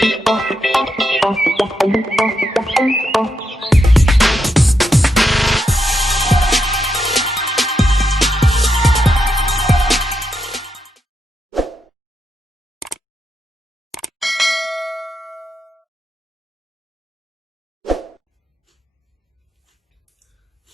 สวั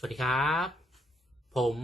สดีครับ ผม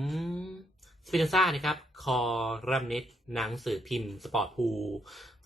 สปินซ่านะครับคอรัมนิตหนังสือพิมพ์สปอร์ตพู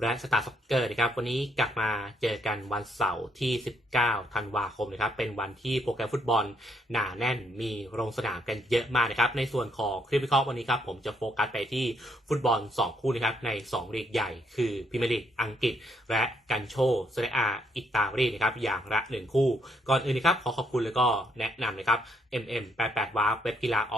และสตาร์ซ็อกเกอร์นะครับ วันนี้กลับมาเจอกันวันเสาร์ที่ 19 ธันวาคมนะครับ เป็นวันที่โปรแกรมฟุตบอลหนาแน่นมีโรงสนามกันเยอะมากนะครับ ในส่วนของคลิปวิเคราะห์วันนี้ครับ ผมจะโฟกัสไปที่ฟุตบอล 2 คู่นะครับ ใน 2 ลีกใหญ่ คือพรีเมียร์ลีกอังกฤษ และกันโชเซเรียอาอิตาลีนะครับ อย่างละ 1 คู่ ก่อนอื่นนะครับขอขอบคุณแล้วก็แนะนำนะครับ MM88 วาร์ปเว็บกีฬาอ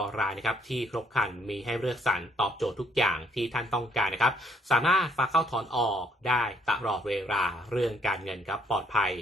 อนไลน์นะครับที่ครบครันมีให้เลือกสรรตอบโจทย์ทุกอย่างที่ท่านต้องการนะครับ สามารถฝากเข้าถอนออกได้ตลอดเวลาเรื่องการเงินครับปลอดภัย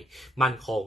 มั่นคง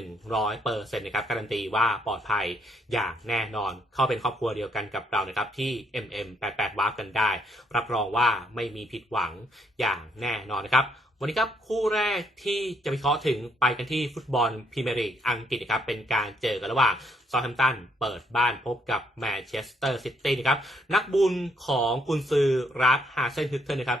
100เปอร์เซ็นต์นะครับการันตีว่าปลอดภัยอย่างแน่นอนเข้าเป็นครอบครัวเดียวกันกับเรานะครับที่ MM88 วาร์ปกันได้ รับรองว่าไม่มีผิดหวังอย่างแน่นอนนะครับวันนี้ครับคู่แรกที่จะวิเคราะห์ถึงไปกันที่ฟุตบอลพรีเมียร์ลีกอังกฤษนะครับเป็นการเจอกันระหว่าง ซา u t แฮมตันเปิดบ้านพบกับแมนเชสเตอร์ซิตี้นะครับ นักบุญของกุนซือรักฮาเซนฮึกเทนนะครับ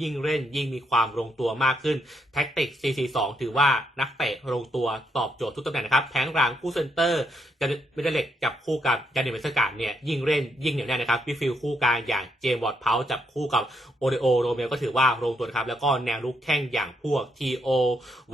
ยิ่งเล่นยิ่งมีความลงตัวมากขึ้น แท็กติก 442 ถือว่านักเตะลงตัวตอบโจทย์ทุกตำแหน่งนะครับ แผงหลังคู่เซนเตอร์จะเมเดเล็กจับคู่กับยานิเมสกาดเนี่ยยิ่งเล่นยิ่งเหนียวแน่นนะครับพี่ฟิลคู่กลางอย่างเจมส์วอร์ดเพาจับคู่กับโอเดโอโรเมลก็ถือว่าลงตัวนะครับแล้วก็แนวลุกแข้งอย่างพวกทีโอ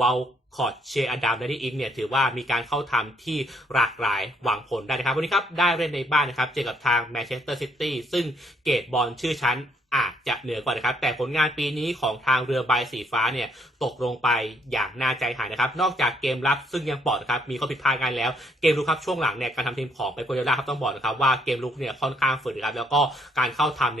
วาลคอร์ดเชอดัมและนีอิงเนี่ยถือว่ามีการเข้าทำที่หลากหลายหวังผลได้นะครับ วันนี้ครับได้เล่นในบ้านนะครับ เจอกับทางแมนเชสเตอร์ซิตี้ซึ่งเกตบอลชื่อชั้นอาจจะเหนือกว่านะครับ แต่ผลงานปีนี้ของทางเรือใบสีฟ้าเนี่ยตกลงไปอย่างน่าใจหายนะครับ นอกจากเกมรับซึ่งยังปลอดนะครับมีข้อผิดพลาดกันแล้ว เกมลุกครับช่วงหลังเนี่ยการทำทีมของไปโกเดล่าครับต้องบอกนะครับว่าเกมลุกเนี่ยค่อนข้างฝืนนะครับแล้วก็การเข้าทำเ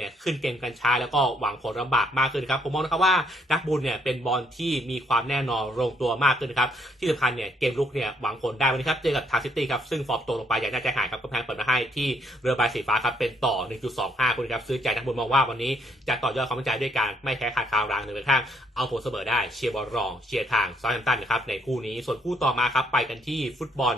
นี่ยขึ้นเกมกันช้าแล้วก็หวังผลลำบากมากขึ้นนะครับผมมองนะครับว่านักบุญเนี่ยเป็นบอลที่มีความแน่นอนลงตัวมากขึ้นนะครับที่สำคัญเนี่ยเกมลุกเนี่ยหวังผลได้วันนี้ครับเจอกับทางซิตี้ครับซึ่งฟอร์มตกลงไปอย่างน่าใจหายครับกำแพงเปิดมาให้ที่เรือใบสีฟ้าครับเป็นต่อ 1.25คุณครับซื้อใจนักบุญมองว่าวันนี้จะต่อยอดความมั่นใจด้วยการไม่แพ้ขาดคาวรางหนึ่งเป็นข้างเอาผลเสมอได้เชียร์บอลรอง เชียร์ทางซา u t แฮมตันนะครับในคู่นี้ส่วนคู่ต่อมาครับไปกันที่ฟุตบอล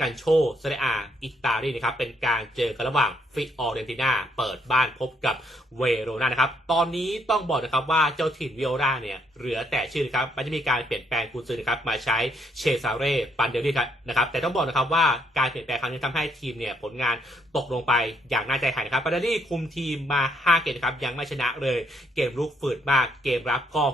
กันโชเซเรียอาอิตาลีนะครับเป็นการเจอกันระหว่างฟิออเรนติน่าเปิดบ้านพบกับเวโรนานะครับตอนนี้ต้องบอกนะครับว่าเจ้าถิ่นวิโอราเนี่ยเหลือแต่ชื่อนะครับมันจะมีการเปลี่ยนแปลงกุญซือนะครับมาใช้เชซาเร่ปันเดลลี่ครับนะครับแต่ต้องบอกนะครับว่าการเปลี่ยนแปลงครั้งนี้ทำให้ทีมเนี่ยผลงานตกลงไปอย่างน่าใจหายนะครับปันเดลลี่คุมทีมมา 5 เกมครับยังไม่ชนะเลย เกมลุกฝืดมากเกมรับก็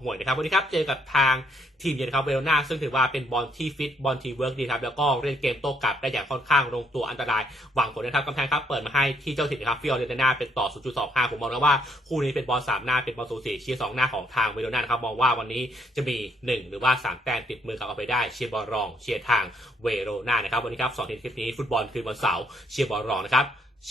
ห่วยนะครับวันนี้ครับเจอกับทางทีมเยือนครับเวโรนาซึ่งถือว่าเป็นบอลที่ฟิตบอลทีเวิร์กดีครับแล้วก็เล่นเกมโต้กลับได้อย่างค่อนข้างลงตัวอันตรายหวังผลนะครับกำแพงครับเปิดมาให้ที่เจ้าถิ่นนะครับฟิออเรนติน่าเป็นต่อ 0.25 ผมมองแล้วว่าคู่นี้เป็นบอลสามหน้าเป็นบอลสูสีเชียร์สองหน้าของทางเวโรนาครับมองว่าวันนี้จะมี 1 หรือว่า 3 แต้มติดมือกลับเอาไปได้เชียร์บอลรอง เชียร์ทางเวโรนานะครับวันนี้ครับสองทีมคลิปนี้ฟุตบอลคืนวันเสาร์เชียร์บอลรองนะครับเ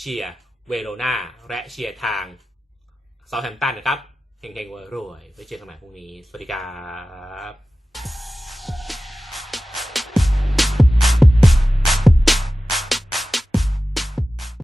ชียร์เวโรนาและเชียร์ทาง เซาแฮมป์ตันนะครับเฮงๆรวยๆไว้เจอกันใหม่พรุ่งนี้ สวัสดีครับ